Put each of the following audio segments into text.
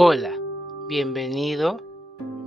Hola, bienvenido,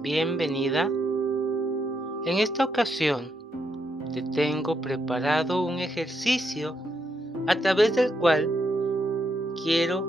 bienvenida. En esta ocasión te tengo preparado un ejercicio a través del cual quiero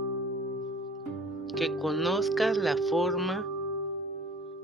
que conozcas la forma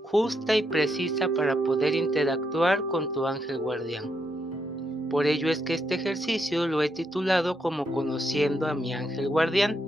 justa y precisa para poder interactuar con tu ángel guardián. Por ello es que este ejercicio lo he titulado como Conociendo a mi ángel guardián.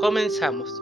Comenzamos.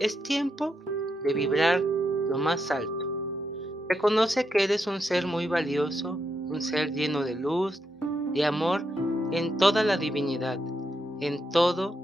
Es tiempo de vibrar lo más alto. Reconoce que eres un ser muy valioso, un ser lleno de luz, de amor en toda la divinidad, en todo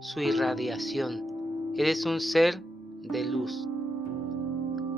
su irradiación. Eres un ser de luz.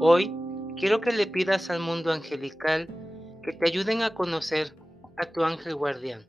Hoy quiero que le pidas al mundo angelical que te ayuden a conocer a tu ángel guardián,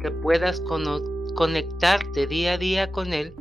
que puedas conectarte día a día con él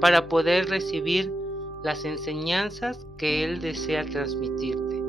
para poder recibir las enseñanzas que Él desea transmitirte.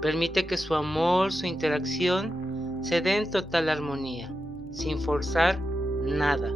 Permite que su amor, su interacción se dé en total armonía, sin forzar nada.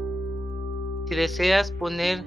Si deseas poner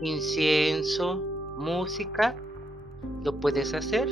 incienso, música, lo puedes hacer.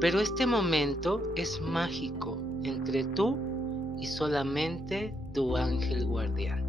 Pero este momento es mágico entre tú y solamente tu ángel guardián.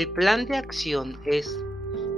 El plan de acción es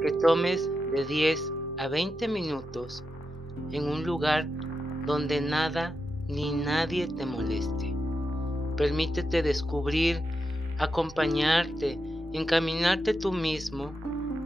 que tomes de 10 a 20 minutos en un lugar donde nada ni nadie te moleste. Permítete descubrir, acompañarte, encaminarte tú mismo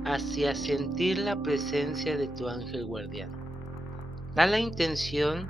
hacia sentir la presencia de tu ángel guardián. Da la intención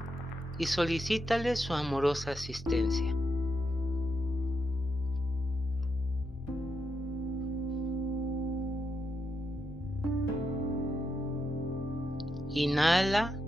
y solicítale su amorosa asistencia. Inhala,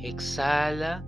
exhala,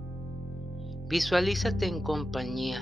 visualízate en compañía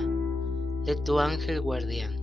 de tu ángel guardián.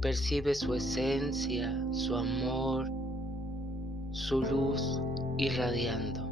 Percibe su esencia, su amor, su luz irradiando.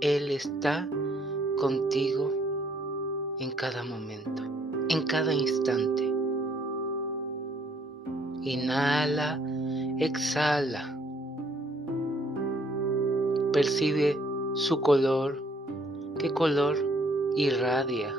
Él está contigo en cada momento en cada instante. Inhala, exhala. Percibe su color, qué color irradia,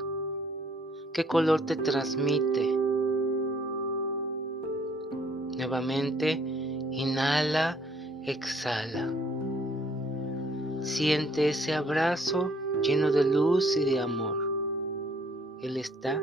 qué color te transmite. Nuevamente, inhala, exhala. Siente ese abrazo lleno de luz y de amor. Él está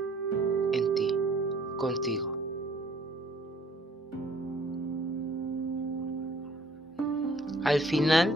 Al final,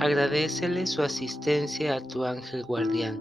agradecele su asistencia a tu ángel guardián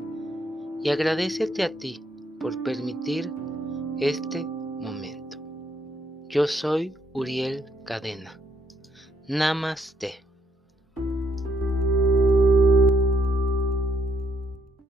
y agradecete a ti por permitir este momento. Yo soy Uriel Cadena. Namaste.